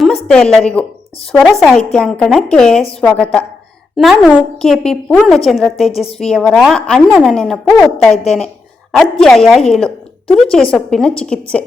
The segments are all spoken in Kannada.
ನಮಸ್ತೆ ಎಲ್ಲರಿಗೂ. ಸ್ವರ ಸಾಹಿತ್ಯ ಅಂಕಣಕ್ಕೆ ಸ್ವಾಗತ. ನಾನು ಕೆ ಪಿ ಪೂರ್ಣಚಂದ್ರ ತೇಜಸ್ವಿಯವರ ಅಣ್ಣನ ನೆನಪು ಓದ್ತಾ ಇದ್ದೇನೆ. ಅಧ್ಯಾಯ ಏಳು, ತುರುಚೆ ಸೊಪ್ಪಿನ ಚಿಕಿತ್ಸೆ.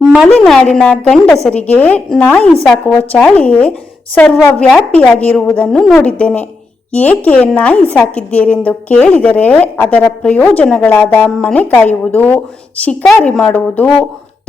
ಮಲೆನಾಡಿನ ಗಂಡಸರಿಗೆ ನಾಯಿ ಸಾಕುವ ಚಾಳಿಯೇ ಸರ್ವವ್ಯಾಪಿಯಾಗಿರುವುದನ್ನು ನೋಡಿದ್ದೇನೆ. ಏಕೆ ನಾಯಿ ಸಾಕಿದ್ದೀರೆಂದು ಕೇಳಿದರೆ ಅದರ ಪ್ರಯೋಜನಗಳಾದ ಮನೆ ಕಾಯುವುದು, ಶಿಕಾರಿ ಮಾಡುವುದು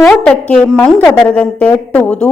ತೋಟಕ್ಕೆ ಮಂಗ ಬರದಂತೆ ಅಟ್ಟುವುದು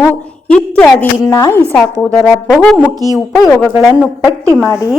ಇತ್ಯಾದಿ ನಾಯಿ ಸಾಕುವುದರ ಬಹುಮುಖಿ ಉಪಯೋಗಗಳನ್ನು ಪಟ್ಟಿ ಮಾಡಿ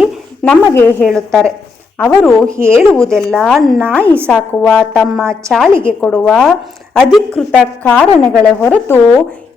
ನಮಗೆ ಹೇಳುತ್ತಾರೆ. ಅವರು ಹೇಳುವುದೆಲ್ಲ ನಾಯಿ ಸಾಕುವ, ತಮ್ಮ ಚಾಳಿಗೆ ಕೊಡುವ ಅಧಿಕೃತ ಕಾರಣಗಳ ಹೊರತು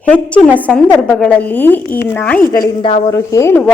ಹೆಚ್ಚಿನ ಸಂದರ್ಭಗಳಲ್ಲಿ ಈ ನಾಯಿಗಳಿಂದ ಅವರು ಹೇಳುವ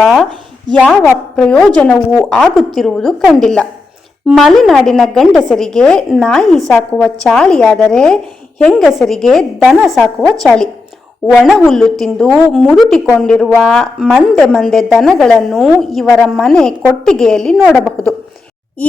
ಯಾವ ಪ್ರಯೋಜನವೂ ಆಗುತ್ತಿರುವುದು ಕಂಡಿಲ್ಲ. ಮಲೆನಾಡಿನ ಗಂಡಸರಿಗೆ ನಾಯಿ ಸಾಕುವ ಚಾಳಿಯಾದರೆ ಹೆಂಗಸರಿಗೆ ದನ ಸಾಕುವ ಚಾಳಿ. ಒಣ ಹುಲ್ಲು ತಿಂದು ಮುರುಟಿಕೊಂಡಿರುವ ಮಂದೆ ಮಂದೆ ದನಗಳನ್ನು ಇವರ ಮನೆ ಕೊಟ್ಟಿಗೆಯಲ್ಲಿ ನೋಡಬಹುದು.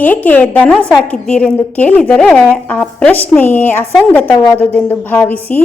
ಏಕೆ ದನ ಸಾಕಿದ್ದೀರೆಂದು ಕೇಳಿದರೆ ಆ ಪ್ರಶ್ನೆಯೇ ಅಸಂಗತವಾದುದೆಂದು ಭಾವಿಸಿ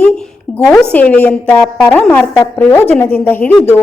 ಗೋ ಸೇವೆಯಂತ ಪರಮಾರ್ಥ ಪ್ರಯೋಜನದಿಂದ ಹಿಡಿದು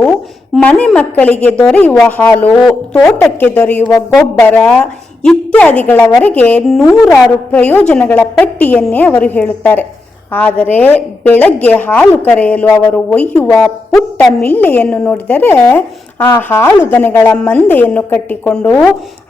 ಮನೆ ಮಕ್ಕಳಿಗೆ ದೊರೆಯುವ ಹಾಲು, ತೋಟಕ್ಕೆ ದೊರೆಯುವ ಗೊಬ್ಬರ ಇತ್ಯಾದಿಗಳವರೆಗೆ ನೂರಾರು ಪ್ರಯೋಜನಗಳ ಪಟ್ಟಿಯನ್ನೇ ಅವರು ಹೇಳುತ್ತಾರೆ. ಆದರೆ ಬೆಳಗ್ಗೆ ಹಾಲು ಕರೆಯಲು ಅವರು ಒಯ್ಯುವ ಪುಟ್ಟ ಮಿಳ್ಳೆಯನ್ನು ನೋಡಿದರೆ ಆ ಹಾಲು ದನಗಳ ಮಂದೆಯನ್ನು ಕಟ್ಟಿಕೊಂಡು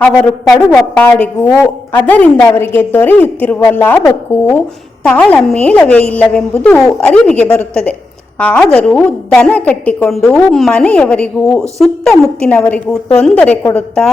ಅವರು ಪಡುವ ಪಾಡಿಗೂ ಅದರಿಂದ ಅವರಿಗೆ ದೊರೆಯುತ್ತಿರುವ ಲಾಭಕ್ಕೂ ತಾಳ ಮೇಳವೇ ಇಲ್ಲವೆಂಬುದು ಅರಿವಿಗೆ ಬರುತ್ತದೆ. ಆದರೂ ದನ ಕಟ್ಟಿಕೊಂಡು ಮನೆಯವರಿಗೂ ಸುತ್ತಮುತ್ತಿನವರಿಗೂ ತೊಂದರೆ ಕೊಡುತ್ತಾ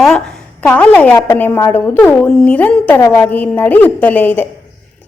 ಕಾಲಯಾಪನೆ ಮಾಡುವುದು ನಿರಂತರವಾಗಿ ನಡೆಯುತ್ತಲೇ ಇದೆ.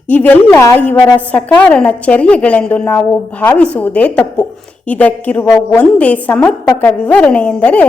ಇವೆಲ್ಲ ಇವರ ಸಕಾರಣ ಚರ್ಯೆಗಳೆಂದು ನಾವು ಭಾವಿಸುವುದೇ ತಪ್ಪು. ಇದಕ್ಕಿರುವ ಒಂದೇ ಸಮರ್ಪಕ ವಿವರಣೆ ಎಂದರೆ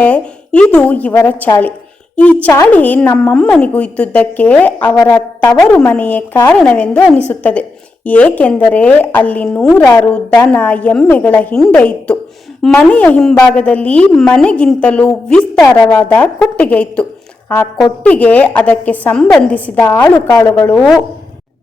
ಇದು ಇವರ ಚಾಳಿ. ಈ ಚಾಳಿ ನಮ್ಮಮ್ಮನಿಗೂ ಇದ್ದುದಕ್ಕೆ ಅವರ ತವರು ಮನೆಯೇ ಕಾರಣವೆಂದು ಅನಿಸುತ್ತದೆ. ಏಕೆಂದರೆ ಅಲ್ಲಿ ನೂರಾರು ದನ ಎಮ್ಮೆಗಳ ಹಿಂಡೆ ಇತ್ತು. ಮನೆಯ ಹಿಂಭಾಗದಲ್ಲಿ ಮನೆಗಿಂತಲೂ ವಿಸ್ತಾರವಾದ ಕೊಟ್ಟಿಗೆ ಇತ್ತು. ಆ ಕೊಟ್ಟಿಗೆ ಅದಕ್ಕೆ ಸಂಬಂಧಿಸಿದ ಆಳುಕಾಳುಗಳು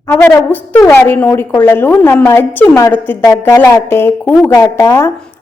ಅವರ ಉಸ್ತುವಾರಿ ನೋಡಿಕೊಳ್ಳಲು ನಮ್ಮ ಅಜ್ಜಿ ಮಾಡುತ್ತಿದ್ದ ಗಲಾಟೆ, ಕೂಗಾಟ,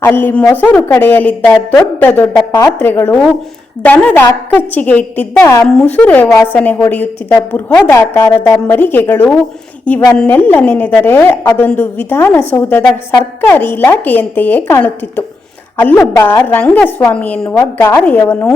ಅಲ್ಲಿ ಮೊಸರು ಕಡೆಯಲಿದ್ದ ದೊಡ್ಡ ದೊಡ್ಡ ಪಾತ್ರೆಗಳು, ದನದ ಅಕ್ಕಚ್ಚಿಗೆ ಇಟ್ಟಿದ್ದ ಮುಸುರೆ ವಾಸನೆ ಹೊಡೆಯುತ್ತಿದ್ದ ಬೃಹದಾಕಾರದ ಮರಿಗೆಗಳು, ಇವನ್ನೆಲ್ಲ ನೆನೆದರೆ ಅದೊಂದು ವಿಧಾನಸೌಧದ ಸರ್ಕಾರಿ ಇಲಾಖೆಯಂತೆಯೇ ಕಾಣುತ್ತಿತ್ತು. ಅಲ್ಲೊಬ್ಬ ರಂಗಸ್ವಾಮಿ ಎನ್ನುವ ಗಾರೆಯವನು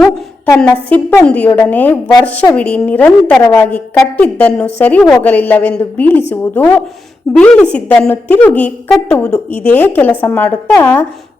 ತನ್ನ ಸಿಬ್ಬಂದಿಯೊಡನೆ ವರ್ಷವಿಡೀ ನಿರಂತರವಾಗಿ ಕಟ್ಟಿದ್ದನ್ನು ಸರಿ ಹೋಗಲಿಲ್ಲವೆಂದು ಬೀಳಿಸುವುದು, ಬೀಳಿಸಿದ್ದನ್ನು ತಿರುಗಿ ಕಟ್ಟುವುದು ಇದೇ ಕೆಲಸ ಮಾಡುತ್ತಾ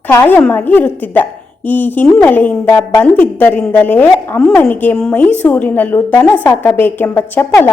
ಕಾಯಮಾಗಿ ಇರುತ್ತಿದ್ದ. ಈ ಹಿನ್ನೆಲೆಯಿಂದ ಬಂದಿದ್ದರಿಂದಲೇ ಅಮ್ಮನಿಗೆ ಮೈಸೂರಿನಲ್ಲೂ ದನ ಸಾಕಬೇಕೆಂಬ ಚಪಲ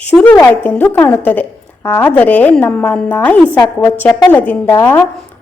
ಶುರುವಾಯಿತೆಂದು ಕಾಣುತ್ತದೆ. ಆದರೆ ನಮ್ಮ ನಾಯಿ ಸಾಕುವ ಚಪಲದಿಂದ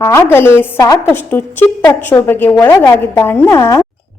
ಆಗಲೇ ಸಾಕಷ್ಟು ಚಿತ್ತಕ್ಷೋಭೆಗೆ ಒಳಗಾಗಿದ್ದ ಅಣ್ಣ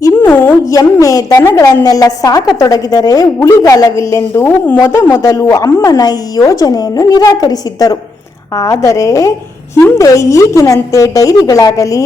ಇನ್ನು ಎಮ್ಮೆ ದನಗಳನ್ನೆಲ್ಲ ಸಾಕತೊಡಗಿದರೆ ಉಳಿಗಾಲವಿಲ್ಲೆಂದು ಮೊದಮೊದಲು ಅಮ್ಮನ ಈ ಯೋಜನೆಯನ್ನು ನಿರಾಕರಿಸಿದ್ದರು. ಆದರೆ ಹಿಂದೆ ಈಗಿನಂತೆ ಡೈರಿಗಳಾಗಲಿ,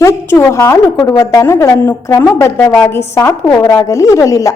ಹೆಚ್ಚು ಹಾಲು ಕೊಡುವ ದನಗಳನ್ನು ಕ್ರಮಬದ್ಧವಾಗಿ ಸಾಕುವವರಾಗಲಿ ಇರಲಿಲ್ಲ.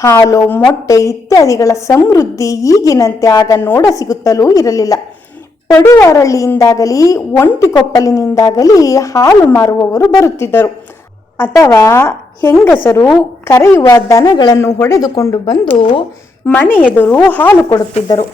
ಹಾಲು, ಮೊಟ್ಟೆ ಇತ್ಯಾದಿಗಳ ಸಮೃದ್ಧಿ ಈಗಿನಂತೆ ಆಗ ನೋಡ ಸಿಗುತ್ತಲೂ ಇರಲಿಲ್ಲ. ಪಡುವರಳ್ಳಿಯಿಂದಾಗಲಿ ಒಂಟಿಕೊಪ್ಪಲಿನಿಂದಾಗಲಿ ಹಾಲು ಮಾರುವವರು ಬರುತ್ತಿದ್ದರು. ಅಥವಾ ಹೆಂಗಸರು ಕರೆಯುವ ದನಗಳನ್ನು ಹೊಡೆದುಕೊಂಡು ಬಂದು ಮನೆ ಎದುರು ಹಾಲು ಕೊಡುತ್ತಿದ್ದರು.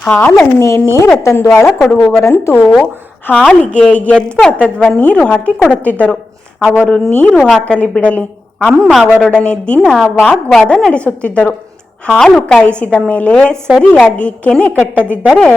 ಹಾಲನ್ನೇ ನೇರ ತಂದು ಅಳಕೊಡುವವರಂತೂ ಹಾಲಿಗೆ ಯದ್ವ ತದ್ವ ನೀರು ಹಾಕಿ ಕೊಡುತ್ತಿದ್ದರು. ಅವರು ನೀರು ಹಾಕಲಿ ಬಿಡಲಿ. ಅಮ್ಮ ಅವರೊಡನೆ ದಿನ ವಾಗ್ವಾದ ನಡೆಸುತ್ತಿದ್ದರು. ಹಾಲು ಕಾಯಿಸಿದ ಮೇಲೆ ಸರಿಯಾಗಿ ಕೆನೆ ಕಟ್ಟದಿದ್ದರೆ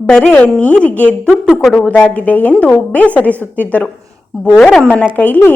ಬರೇ ನೀರಿಗೆ ದುಡ್ಡು ಕೊಡುವುದಾಗಿದೆ ಎಂದು ಬೇಸರಿಸುತ್ತಿದ್ದರು. ಬೋರಮ್ಮನ ಕೈಲಿ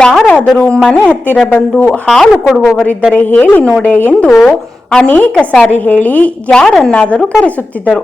ಯಾರಾದರೂ ಮನೆ ಹತ್ತಿರ ಬಂದು ಹಾಲು ಕೊಡುವವರಿದ್ದರೆ ಹೇಳಿ ನೋಡೆ ಎಂದು ಅನೇಕ ಸಾರಿ ಹೇಳಿ ಯಾರನ್ನಾದರೂ ಕರೆಸುತ್ತಿದ್ದರು.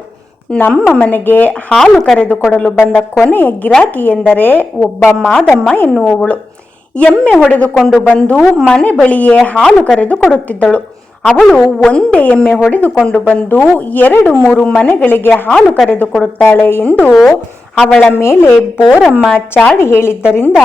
ನಮ್ಮ ಮನೆಗೆ ಹಾಲು ಕರೆದುಕೊಡಲು ಬಂದ ಕೊನೆಯ ಗಿರಾಕಿ ಎಂದರೆ ಒಬ್ಬ ಮಾದಮ್ಮ ಎನ್ನುವವಳು. ಎಮ್ಮೆ ಹೊಡೆದುಕೊಂಡು ಬಂದು ಮನೆ ಬಳಿಯೇ ಹಾಲು ಕರೆದು ಕೊಡುತ್ತಿದ್ದಳು. ಅವಳು ಒಂದೇ ಎಮ್ಮೆ ಹೊಡೆದುಕೊಂಡು ಬಂದು ಎರಡು ಮೂರು ಮನೆಗಳಿಗೆ ಹಾಲು ಕರೆದು ಕೊಡುತ್ತಾಳೆ ಎಂದು ಅವಳ ಮೇಲೆ ಬೋರಮ್ಮ ಚಾಡಿ ಹೇಳಿದ್ದರಿಂದ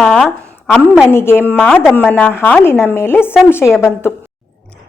ಅಮ್ಮನಿಗೆ ಮಾದಮ್ಮನ ಹಾಲಿನ ಮೇಲೆ ಸಂಶಯ ಬಂತು.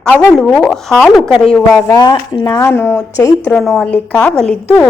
ಅವಳು ಹಾಲು ಕರೆಯುವಾಗ ನಾನು ಚೈತ್ರನು ಅಲ್ಲಿ ಕಾವಲಿದ್ದು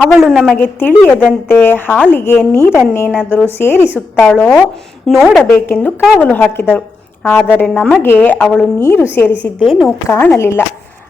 ಅವಳು ನಮಗೆ ತಿಳಿಯದಂತೆ ಹಾಲಿಗೆ ನೀರನ್ನೇನಾದರೂ ಸೇರಿಸುತ್ತಾಳೋ ನೋಡಬೇಕೆಂದು ಕಾವಲು ಹಾಕಿದರು ಆದರೆ ನಮಗೆ ಅವಳು ನೀರು ಸೇರಿಸಿದ್ದೇನೂ ಕಾಣಲಿಲ್ಲ.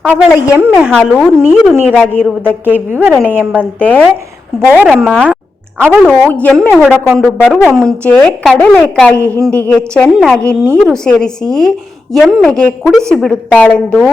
ಅವಳ ಎಮ್ಮೆ ಹಾಲು ನೀರು ನೀರಾಗಿರುವುದಕ್ಕೆ ವಿವರಣೆ ಎಂಬಂತೆ ಬೋರಮ್ಮ ಅವಳು ಎಮ್ಮೆ ಹೊಡಕೊಂಡು ಬರುವ ಮುಂಚೆ ಕಡಲೆಕಾಯಿ ಹಿಂಡಿಗೆ ಚೆನ್ನಾಗಿ ನೀರು ಸೇರಿಸಿ ಎಮ್ಮೆಗೆ ಕುಡಿಸಿಬಿಡುತ್ತಾಳೆಂದು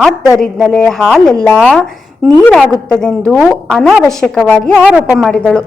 ಆದ್ದರಿಂದಲೇ ಹಾಲೆಲ್ಲ ನೀರಾಗುತ್ತದೆಂದು ಅನಾವಶ್ಯಕವಾಗಿ ಆರೋಪ ಮಾಡಿದಳು.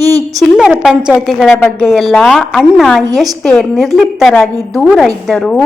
ಈ ಚಿಲ್ಲರೆ ಪಂಚಾಯಿತಿಗಳ ಬಗ್ಗೆ ಎಲ್ಲ ಅಣ್ಣ ಎಷ್ಟೇ ನಿರ್ಲಿಪ್ತರಾಗಿ ದೂರ ಇದ್ದರೂ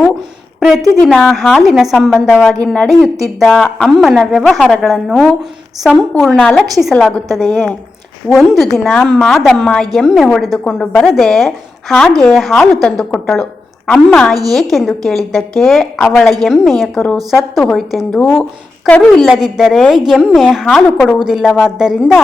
ಪ್ರತಿದಿನ ಹಾಲಿನ ಸಂಬಂಧವಾಗಿ ನಡೆಯುತ್ತಿದ್ದ ಅಮ್ಮನ ವ್ಯವಹಾರಗಳನ್ನು ಸಂಪೂರ್ಣ ಅಲಕ್ಷಿಸಲಾಗುತ್ತದೆಯೇ ಒಂದು ದಿನ ಮಾದಮ್ಮ ಎಮ್ಮೆ ಹೊಡೆದುಕೊಂಡು ಬರದೆ ಹಾಗೆ ಹಾಲು ತಂದು ಕೊಟ್ಟಳು. ಅಮ್ಮ ಏಕೆಂದು ಕೇಳಿದ್ದಕ್ಕೆ ಅವಳ ಎಮ್ಮೆಯ ಕರು ಸತ್ತು ಹೋಯ್ತೆಂದು ಕರು ಇಲ್ಲದಿದ್ದರೆ ಎಮ್ಮೆ ಹಾಲು ಕೊಡುವುದಿಲ್ಲವಾದ್ದರಿಂದ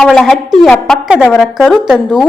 ಅವಳ ಹಟ್ಟಿಯ ಪಕ್ಕದವರ ಕರು ತಂದು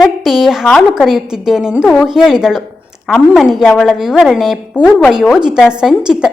ಕಟ್ಟಿ ಹಾಲು ಕರೆಯುತ್ತಿದ್ದೇನೆಂದು ಹೇಳಿದಳು. ಅಮ್ಮನಿಗೆ ಅವಳ ವಿವರಣೆ ಪೂರ್ವ ಯೋಜಿತ ಸಂಚಿತ.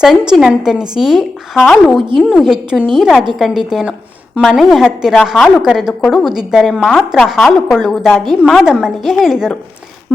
ಸಂಚಿನಂತೆನಿಸಿ ಹಾಲು ಇನ್ನೂ ಹೆಚ್ಚು ನೀರಾಗಿ ಕಂಡಿತೇನು ಮನೆಯ ಹತ್ತಿರ ಹಾಲು ಕರೆದು ಕೊಡುವುದಿದ್ದರೆ ಮಾತ್ರ ಹಾಲು ಕೊಳ್ಳುವುದಾಗಿ ಮಾದಮ್ಮನಿಗೆ ಹೇಳಿದರು.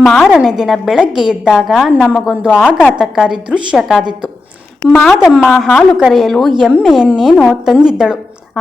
ಮಾರನೇ ದಿನ ಬೆಳಗ್ಗೆ ಎದ್ದಾಗ ನಮಗೊಂದು ಆಘಾತಕಾರಿ ದೃಶ್ಯ ಕಾದಿತ್ತು. ಮಾದಮ್ಮ ಹಾಲು ಕರೆಯಲು ಎಮ್ಮೆಯನ್ನೇನೋ ತಂದಿದ್ದಳು.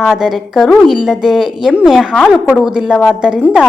ಆದರೆ ಕರು ಇಲ್ಲದೆ ಎಮ್ಮೆ ಹಾಲು ಕೊಡುವುದಿಲ್ಲವಾದ್ದರಿಂದ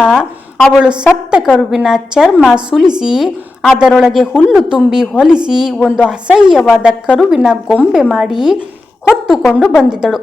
ಅವಳು ಸತ್ತ ಕರುವಿನ ಚರ್ಮ ಸುಲಿಸಿ ಅದರೊಳಗೆ ಹುಲ್ಲು ತುಂಬಿ ಹೊಲಿಸಿ ಒಂದು ಅಸಹ್ಯವಾದ ಕರುವಿನ ಗೊಂಬೆ ಮಾಡಿ ಹೊತ್ತುಕೊಂಡು ಬಂದಿದ್ದಳು.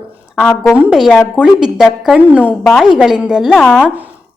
ಆ ಗೊಂಬೆಯ ಗುಳಿಬಿದ್ದ ಕಣ್ಣು ಬಾಯಿಗಳಿಂದೆಲ್ಲ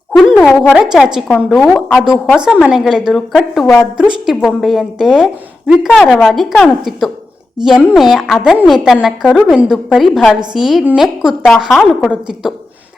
ಹುಲ್ಲು ಹೊರಚಾಚಿಕೊಂಡು ಅದು ಹೊಸ ಮನೆಗಳೆದುರು ಕಟ್ಟುವ ದೃಷ್ಟಿ ಬೊಂಬೆಯಂತೆ ವಿಕಾರವಾಗಿ ಕಾಣುತ್ತಿತ್ತು. ಎಮ್ಮೆ ಅದನ್ನೇ ತನ್ನ ಕರುವೆಂದು ಪರಿಭಾವಿಸಿ ನೆಕ್ಕುತ್ತಾ ಹಾಲು ಕೊಡುತ್ತಿತ್ತು.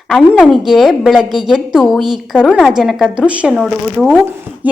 ಅಣ್ಣನಿಗೆ ಬೆಳಗ್ಗೆ ಎದ್ದು ಈ ಕರುಣಾಜನಕ ದೃಶ್ಯ ನೋಡುವುದು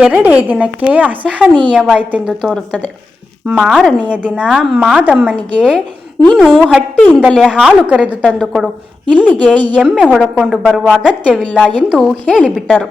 ಎರಡೇ ದಿನಕ್ಕೆ ಅಸಹನೀಯವಾಯಿತೆಂದು ತೋರುತ್ತದೆ. ಮಾರನೆಯ ದಿನ ಮಾದಮ್ಮನಿಗೆ ನೀನು ಹಟ್ಟಿಯಿಂದಲೇ ಹಾಲು ಕರೆದು ತಂದುಕೊಡು. ಇಲ್ಲಿಗೆ ಎಮ್ಮೆ ಹೊಡಕೊಂಡು ಬರುವ ಅಗತ್ಯವಿಲ್ಲ ಎಂದು ಹೇಳಿಬಿಟ್ಟರು.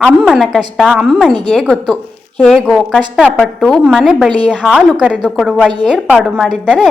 ಅಮ್ಮನ ಕಷ್ಟ ಅಮ್ಮನಿಗೆ ಗೊತ್ತು. ಹೇಗೋ ಕಷ್ಟಪಟ್ಟು ಮನೆ ಬಳಿ ಹಾಲು ಕರೆದು ಕೊಡುವ ಏರ್ಪಾಡು ಮಾಡಿದ್ದರೆ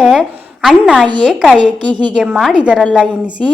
ಅಣ್ಣ ಏಕಾಏಕಿ ಹೀಗೆ ಮಾಡಿದರಲ್ಲ ಎನಿಸಿ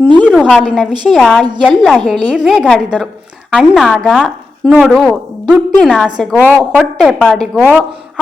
ನೀರು ಹಾಲಿನ ವಿಷಯ ಎಲ್ಲ ಹೇಳಿ ರೇಗಾಡಿದರು. ಅಣ್ಣ ಆಗ ನೋಡು, ದುಡ್ಡಿನ ಆಸೆಗೋ ಹೊಟ್ಟೆಪಾಡಿಗೋ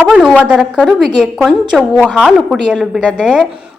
ಅವಳು ಅದರ ಕರುವಿಗೆ ಕೊಂಚವೂ ಹಾಲು ಕುಡಿಯಲು ಬಿಡದೆ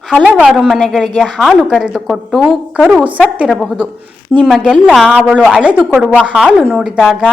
ಹಲವಾರು ಮನೆಗಳಿಗೆ ಹಾಲು ಕರೆದುಕೊಟ್ಟು ಕರು ಸತ್ತಿರಬಹುದು. ನಿಮಗೆಲ್ಲ ಅವಳು ಅಳೆದು ಕೊಡುವ ಹಾಲು ನೋಡಿದಾಗ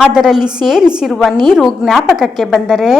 ಅದರಲ್ಲಿ ಸೇರಿಸಿರುವ ನೀರು ಜ್ಞಾಪಕಕ್ಕೆ ಬಂದರೆ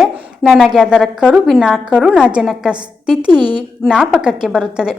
ನನಗೆ ಅದರ ಕರುವಿನ ಕರುಣಾಜನಕ ಸ್ಥಿತಿ ಜ್ಞಾಪಕಕ್ಕೆ ಬರುತ್ತದೆ.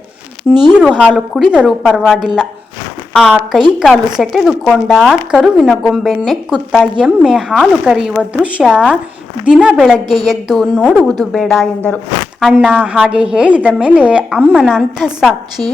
ನೀರು ಹಾಲು ಕುಡಿದರೂ ಪರವಾಗಿಲ್ಲ. ಆ ಕೈಕಾಲು ಸೆಟೆದುಕೊಂಡ ಕರುವಿನ ಗೊಂಬೆ ನೆಕ್ಕುತ್ತಾ ಎಮ್ಮೆ ಹಾಲು ಕರೆಯುವ ದೃಶ್ಯ ದಿನ ಬೆಳಗ್ಗೆ ಎದ್ದು ನೋಡುವುದು ಬೇಡ ಎಂದರು. ಅಣ್ಣ ಹಾಗೆ ಹೇಳಿದ ಮೇಲೆ ಅಮ್ಮನ ಅಂತಃಸಾಕ್ಷಿ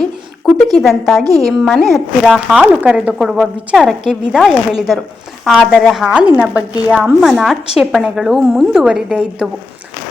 ಕುಟುಕಿದಂತಾಗಿ ಮನೆ ಹತ್ತಿರ ಹಾಲು ಕರೆದುಕೊಡುವ ವಿಚಾರಕ್ಕೆ ವಿದಾಯ ಹೇಳಿದರು. ಆದರೆ ಹಾಲಿನ ಬಗ್ಗೆಯ ಅಮ್ಮನ ಆಕ್ಷೇಪಣೆಗಳು ಮುಂದುವರಿದೇ ಇದ್ದವು.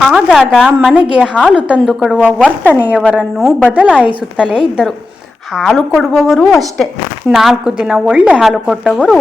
ಆಗಾಗ ಮನೆಗೆ ಹಾಲು ತಂದು ಕೊಡುವ ವರ್ತನೆಯವರನ್ನು ಬದಲಾಯಿಸುತ್ತಲೇ ಇದ್ದರು. ಹಾಲು ಕೊಡುವವರೂ ಅಷ್ಟೇ. ನಾಲ್ಕು ದಿನ ಒಳ್ಳೆ ಹಾಲು ಕೊಟ್ಟವರು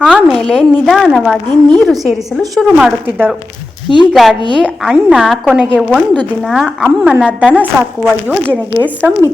ಆಮೇಲೆ ನಿಧಾನವಾಗಿ ನೀರು ಸೇರಿಸಲು ಶುರು ಮಾಡುತ್ತಿದ್ದರು. ಹೀಗಾಗಿ ಅಣ್ಣ ಕೊನೆಗೆ ಒಂದು ದಿನ ಅಮ್ಮನ ದನ ಸಾಕುವ ಯೋಜನೆಗೆ ಸಮ್ಮಿ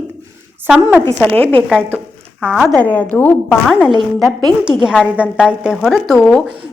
ಸಮ್ಮತಿಸಲೇಬೇಕಾಯಿತು. ಆದರೆ ಅದು ಬಾಣಲೆಯಿಂದ ಬೆಂಕಿಗೆ ಹಾರಿದಂತಾಯಿತೆ ಹೊರತು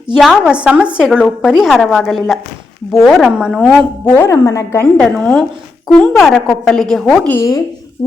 ಯಾವ ಸಮಸ್ಯೆಗಳು ಪರಿಹಾರವಾಗಲಿಲ್ಲ. ಬೋರಮ್ಮನು, ಬೋರಮ್ಮನ ಗಂಡನು ಕುಂಬಾರ ಕೊಪ್ಪಲಿಗೆ ಹೋಗಿ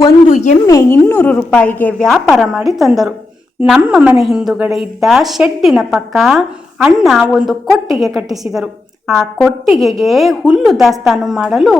ಒಂದು ಎಮ್ಮೆ ಇನ್ನೂರು ರೂಪಾಯಿಗೆ ವ್ಯಾಪಾರ ಮಾಡಿ ತಂದರು. ನಮ್ಮ ಮನೆ ಹಿಂದುಗಡೆ ಇದ್ದ ಶೆಡ್ಡಿನ ಪಕ್ಕ ಅಣ್ಣ ಒಂದು ಕೊಟ್ಟಿಗೆ ಕಟ್ಟಿಸಿದರು. ಆ ಕೊಟ್ಟಿಗೆಗೆ ಹುಲ್ಲು ದಾಸ್ತಾನು ಮಾಡಲು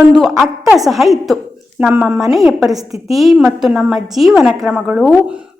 ಒಂದು ಅಟ್ಟ ಸಹ ಇತ್ತು. ನಮ್ಮ ಮನೆಯ ಪರಿಸ್ಥಿತಿ ಮತ್ತು ನಮ್ಮ ಜೀವನ ಕ್ರಮಗಳು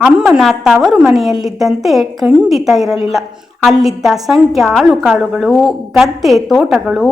ಅಮ್ಮನ ತವರು ಮನೆಯಲ್ಲಿದ್ದಂತೆ ಖಂಡಿತ ಇರಲಿಲ್ಲ. ಅಲ್ಲಿದ್ದ ಸಂಖ್ಯೆ ಆಳುಕಾಳುಗಳು ಗದ್ದೆ ತೋಟಗಳು,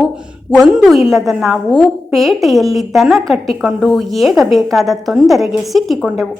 ಒಂದು ಇಲ್ಲದ ನಾವು ಪೇಟೆಯಲ್ಲಿ ದನ ಕಟ್ಟಿಕೊಂಡು ಏಗಬೇಕಾದ ತೊಂದರೆಗೆ ಸಿಕ್ಕಿಕೊಂಡೆವು.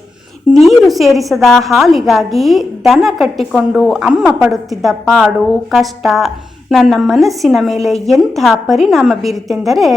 ನೀರು ಸೇರಿಸದ ಹಾಲಿಗಾಗಿ ದನ ಕಟ್ಟಿಕೊಂಡು ಅಮ್ಮ ಪಡುತ್ತಿದ್ದ ಪಾಡು, ಕಷ್ಟ, ನನ್ನ ಮನಸ್ಸಿನ ಮೇಲೆ ಎಂಥ ಪರಿಣಾಮ ಬೀರಿತೆಂದರೆ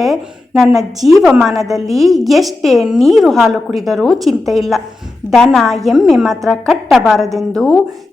ನನ್ನ ಜೀವಮಾನದಲ್ಲಿ ಎಷ್ಟೇ ನೀರು ಹಾಲು ಕುಡಿದರೂ ಚಿಂತೆ ಇಲ್ಲ. ದನ ಎಮ್ಮೆ ಮಾತ್ರ ಕಟ್ಟಬಾರದೆಂದು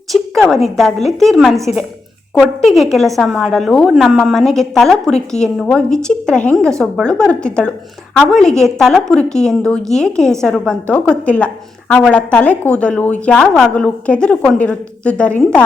ಚಿಕ್ಕವನಿದ್ದಾಗಲೇ ತೀರ್ಮಾನಿಸಿದೆ. ಕೊಟ್ಟಿಗೆ ಕೆಲಸ ಮಾಡಲು ನಮ್ಮ ಮನೆಗೆ ತಲಪುರುಕಿ ಎನ್ನುವ ವಿಚಿತ್ರ ಹೆಂಗಸೊಬ್ಬಳು ಬರುತ್ತಿದ್ದಳು. ಅವಳಿಗೆ ತಲಪುರುಕಿ ಎಂದು ಏಕೆ ಹೆಸರು ಬಂತೋ ಗೊತ್ತಿಲ್ಲ. ಅವಳ ತಲೆ ಕೂದಲು ಯಾವಾಗಲೂ ಕೆದರುಕೊಂಡಿರುತ್ತಿದ್ದರಿಂದ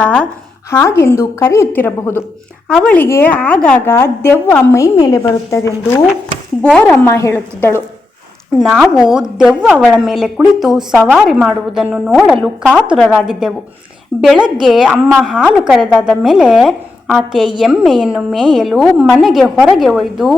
ಹಾಗೆಂದು ಕರೆಯುತ್ತಿರಬಹುದು. ಅವಳಿಗೆ ಆಗಾಗ ದೆವ್ವ ಮೈ ಮೇಲೆ ಬರುತ್ತದೆಂದು ಬೋರಮ್ಮ ಹೇಳುತ್ತಿದ್ದಳು. ನಾವು ದೆವ್ವ ಅವಳ ಮೇಲೆ ಕುಳಿತು ಸವಾರಿ ಮಾಡುವುದನ್ನು ನೋಡಲು ಕಾತುರರಾಗಿದ್ದೆವು. ಬೆಳಗ್ಗೆ ಅಮ್ಮ ಹಾಲು ಕರೆದಾದ ಮೇಲೆ ಆಕೆ ಎಮ್ಮೆಯನ್ನು ಮೇಯಲು ಮನೆಗೆ ಹೊರಗೆ ಒಯ್ದು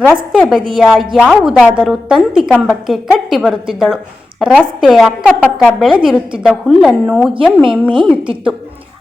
ರಸ್ತೆ ಬದಿಯ ಯಾವುದಾದರೂ ತಂತಿ ಕಂಬಕ್ಕೆ ಕಟ್ಟಿ ಬರುತ್ತಿದ್ದಳು. ರಸ್ತೆ ಅಕ್ಕಪಕ್ಕ ಬೆಳೆದಿರುತ್ತಿದ್ದ ಹುಲ್ಲನ್ನು ಎಮ್ಮೆ ಮೇಯುತ್ತಿತ್ತು.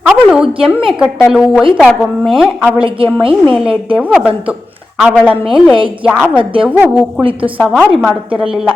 ಅವಳು ಎಮ್ಮೆ ಕಟ್ಟಲು ಒಯ್ದಾಗೊಮ್ಮೆ ಅವಳಿಗೆ ಮೈ ಮೇಲೆ ದೆವ್ವ ಬಂತು. ಅವಳ ಮೇಲೆ ಯಾವ ದೆವ್ವವು ಕುಳಿತು ಸವಾರಿ ಮಾಡುತ್ತಿರಲಿಲ್ಲ.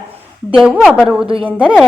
ದೆವ್ವ ಬರುವುದು ಎಂದರೆ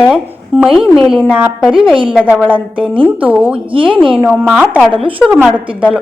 ಮೈ ಮೇಲಿನ ಪರಿವೆ ಇಲ್ಲದವಳಂತೆ ನಿಂತು ಏನೇನೋ ಮಾತಾಡಲು ಶುರು ಮಾಡುತ್ತಿದ್ದಳು.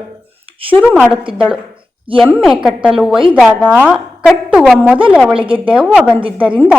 ಶುರು ಮಾಡುತ್ತಿದ್ದಳು. ಎಮ್ಮೆ ಕಟ್ಟಲು ಒಯ್ದಾಗ ಕಟ್ಟುವ ಮೊದಲೇ ಅವಳಿಗೆ ದೆವ್ವ ಬಂದಿದ್ದರಿಂದ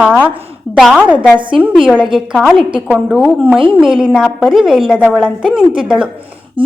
ದಾರದ ಸಿಂಬಿಯೊಳಗೆ ಕಾಲಿಟ್ಟಿಕೊಂಡು ಮೈ ಮೇಲಿನ ಪರಿವೆ ಇಲ್ಲದವಳಂತೆ ನಿಂತಿದ್ದಳು.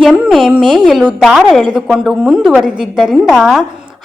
ಎಮ್ಮೆ ಮೇಯಲು ದಾರ ಎಳೆದುಕೊಂಡು ಮುಂದುವರಿದಿದ್ದರಿಂದ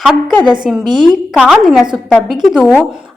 ಹಗ್ಗದ ಸಿಂಬಿ ಕಾಲಿನ ಸುತ್ತ ಬಿಗಿದು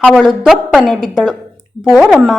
ಅವಳು ದೊಪ್ಪನೆ ಬಿದ್ದಳು. ಬೋರಮ್ಮ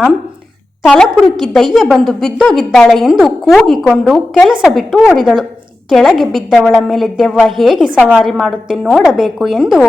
ತಲಪುರುಕಿ ದಯ್ಯ ಬಂದು ಬಿದ್ದೋಗಿದ್ದಾಳೆ ಎಂದು ಕೂಗಿಕೊಂಡು ಕೆಲಸ ಬಿಟ್ಟು ಓಡಿದಳು. ಕೆಳಗೆ ಬಿದ್ದವಳ ಮೇಲೆ ದೆವ್ವ ಹೇಗೆ ಸವಾರಿ ಮಾಡುತ್ತೆ ನೋಡಬೇಕು ಎಂದು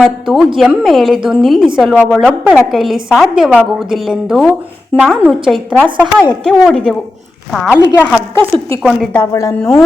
ಮತ್ತು ಎಮ್ಮೆ ಎಳೆದು ನಿಲ್ಲಿಸಲು ಅವಳೊಬ್ಬಳ ಕೈಲಿ ಸಾಧ್ಯವಾಗುವುದಿಲ್ಲೆಂದು ನಾನು ಚೈತ್ರ ಸಹಾಯಕ್ಕೆ ಓಡಿದೆವು. ಕಾಲಿಗೆ ಹಗ್ಗ ಸುತ್ತಿಕೊಂಡಿದ್ದ ಅವಳನ್ನು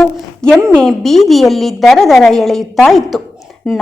ಎಮ್ಮೆ ಬೀದಿಯಲ್ಲಿ ದರ ದರ ಎಳೆಯುತ್ತಾ ಇತ್ತು.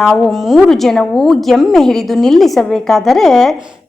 ನಾವು ಮೂರು ಜನವು ಎಮ್ಮೆ ಹಿಡಿದು ನಿಲ್ಲಿಸಬೇಕಾದರೆ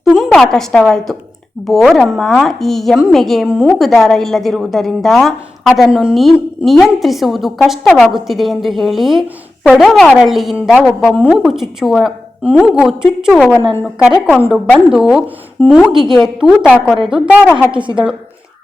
ತುಂಬ ಕಷ್ಟವಾಯಿತು. ಬೋರಮ್ಮ, ಈ ಎಮ್ಮೆಗೆ ಮೂಗುದಾರ ಇಲ್ಲದಿರುವುದರಿಂದ ಅದನ್ನು ನಿಯಂತ್ರಿಸುವುದು ಕಷ್ಟವಾಗುತ್ತಿದೆ ಎಂದು ಹೇಳಿ ಪೊಡವಾರಳ್ಳಿಯಿಂದ ಒಬ್ಬ ಮೂಗು ಚುಚ್ಚುವ, ಮೂಗು ಚುಚ್ಚುವವನನ್ನು ಕರೆಕೊಂಡು ಬಂದು ಮೂಗಿಗೆ ತೂತ ಕೊರೆದು ದಾರ ಹಾಕಿಸಿದಳು.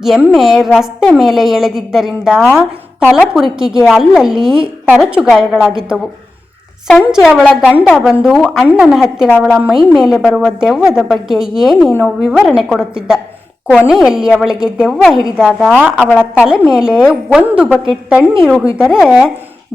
ಎಮ್ಮೆ ರಸ್ತೆ ಮೇಲೆ ಎಳೆದಿದ್ದರಿಂದ ತಲಪುರುಕಿಗೆ ಅಲ್ಲಲ್ಲಿ ತರಚು ಗಾಯಗಳಾಗಿದ್ದವು ಸಂಜೆ ಅವಳ ಗಂಡ ಬಂದು ಅಣ್ಣನ ಹತ್ತಿರ ಅವಳ ಮೈ ಮೇಲೆ ಬರುವ ದೆವ್ವದ ಬಗ್ಗೆ ಏನೇನೋ ವಿವರಣೆ ಕೊಡುತ್ತಿದ್ದ. ಕೊನೆಯಲ್ಲಿ ಅವಳಿಗೆ ದೆವ್ವ ಹಿಡಿದಾಗ ಅವಳ ತಲೆ ಮೇಲೆ ಒಂದು ಬಕೆಟ್ ತಣ್ಣೀರು ಹುಯ್ದರೆ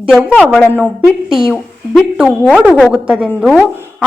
ದೆವ್ವ ಅವಳನ್ನು ಬಿಟ್ಟಿ, ಬಿಟ್ಟು ಓಡು ಹೋಗುತ್ತದೆಂದು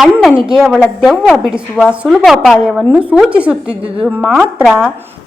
ಅಣ್ಣನಿಗೆ ಅವಳ ದೆವ್ವ ಬಿಡಿಸುವ ಸುಲಭೋಪಾಯವನ್ನು ಸೂಚಿಸುತ್ತಿದ್ದುದು ಮಾತ್ರ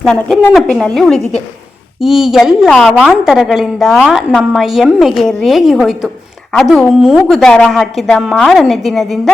ನನಗೆ ನೆನಪಿನಲ್ಲಿ ಉಳಿದಿದೆ. ಈ ಎಲ್ಲ ಅವಾಂತರಗಳಿಂದ ನಮ್ಮ ಎಮ್ಮೆಗೆ ರೇಗಿ ಹೋಯಿತು. ಅದು ಮೂಗುದಾರ ಹಾಕಿದ ಮಾರನೇ ದಿನದಿಂದ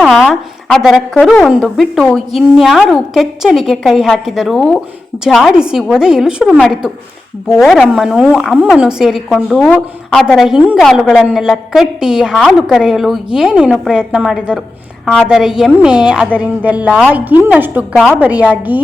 ಅದರ ಕರು ಒಂದು ಬಿಟ್ಟು ಇನ್ಯಾರು ಕೆಚ್ಚಲಿಗೆ ಕೈ ಹಾಕಿದರೂ ಜಾಡಿಸಿ ಒದೆಯಲು ಶುರು ಮಾಡಿತು. ಬೋರಮ್ಮನು ಅಮ್ಮನು ಸೇರಿಕೊಂಡು ಅದರ ಹಿಂಗಾಲುಗಳನ್ನೆಲ್ಲ ಕಟ್ಟಿ ಹಾಲು ಕರೆಯಲು ಏನೇನೋ ಪ್ರಯತ್ನ ಮಾಡಿದರು. ಆದರೆ ಎಮ್ಮೆ ಅದರಿಂದೆಲ್ಲ ಇನ್ನಷ್ಟು ಗಾಬರಿಯಾಗಿ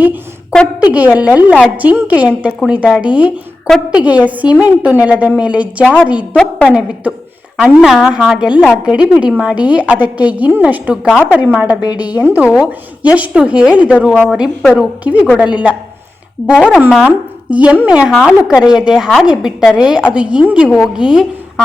ಕೊಟ್ಟಿಗೆಯಲ್ಲೆಲ್ಲ ಜಿಂಕೆಯಂತೆ ಕುಣಿದಾಡಿ ಕೊಟ್ಟಿಗೆಯ ಸಿಮೆಂಟು ನೆಲದ ಮೇಲೆ ಜಾರಿ ದೊಪ್ಪನೆ ಬಿತ್ತು. ಅಣ್ಣ, ಹಾಗೆಲ್ಲ ಗಡಿಬಿಡಿ ಮಾಡಿ, ಅದಕ್ಕೆ ಇನ್ನಷ್ಟು ಗಾಬರಿ ಮಾಡಬೇಡಿ ಎಂದು ಎಷ್ಟು ಹೇಳಿದರೂ ಅವರಿಬ್ಬರು ಕಿವಿಗೊಡಲಿಲ್ಲ. ಬೋರಮ್ಮ, ಎಮ್ಮೆ ಹಾಲು ಕರೆಯದೆ ಹಾಗೆ ಬಿಟ್ಟರೆ ಅದು ಇಂಗಿ ಹೋಗಿ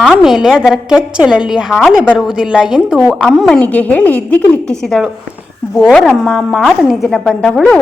ಆಮೇಲೆ ಅದರ ಕೆಚ್ಚಲಲ್ಲಿ ಹಾಲೆ ಬರುವುದಿಲ್ಲ ಎಂದು ಅಮ್ಮನಿಗೆ ಹೇಳಿ ದಿಗಿಲಿಕ್ಕಿಸಿದಳು. ಬೋರಮ್ಮ ಮಾರನೇ ದಿನ ಬಂದವಳು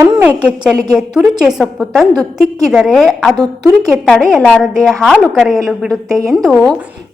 ಎಮ್ಮೆ ಕೆಚ್ಚಲಿಗೆ ತುರುಚೆ ಸೊಪ್ಪು ತಂದು ತಿಕ್ಕಿದರೆ ಅದು ತುರಿಕೆ ತಡೆಯಲಾರದೆ ಹಾಲು ಕರೆಯಲು ಬಿಡುತ್ತೆ ಎಂದು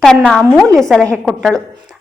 ತನ್ನ ಅಮೂಲ್ಯ ಸಲಹೆ ಕೊಟ್ಟಳು.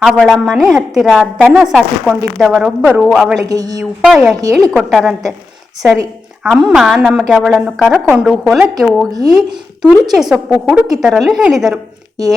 ಅವಳ ಮನೆ ಹತ್ತಿರ ದನ ಸಾಕಿಕೊಂಡಿದ್ದವರೊಬ್ಬರು ಅವಳಿಗೆ ಈ ಉಪಾಯ ಹೇಳಿಕೊಟ್ಟರಂತೆ. ಸರಿ, ಅಮ್ಮ ನಮಗೆ ಅವಳನ್ನು ಕರಕೊಂಡು ಹೊಲಕ್ಕೆ ಹೋಗಿ ತುರುಚೆ ಸೊಪ್ಪು ಹುಡುಕಿ ತರಲು ಹೇಳಿದರು.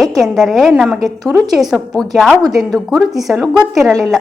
ಏಕೆಂದರೆ ನಮಗೆ ತುರುಚೆ ಸೊಪ್ಪು ಯಾವುದೆಂದು ಗುರುತಿಸಲು ಗೊತ್ತಿರಲಿಲ್ಲ.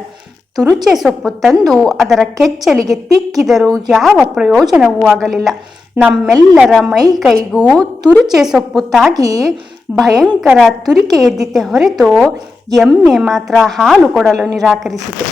ತುರುಚೆ ಸೊಪ್ಪು ತಂದು ಅದರ ಕೆಚ್ಚಲಿಗೆ ತಿಕ್ಕಿದರೂ ಯಾವ ಪ್ರಯೋಜನವೂ ಆಗಲಿಲ್ಲ. ನಮ್ಮೆಲ್ಲರ ಮೈ ಕೈಗೂ ತುರುಚೆ ಸೊಪ್ಪು ತಾಗಿ ಭಯಂಕರ ತುರಿಕೆ ಎದ್ದಿತೆ ಹೊರತು ಎಮ್ಮೆ ಮಾತ್ರ ಹಾಲು ಕೊಡಲು ನಿರಾಕರಿಸಿತು.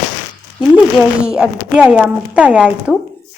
ಇಲ್ಲಿಗೆ ಈ ಅಧ್ಯಾಯ ಮುಕ್ತಾಯ ಆಯಿತು.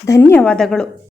ಧನ್ಯವಾದಗಳು.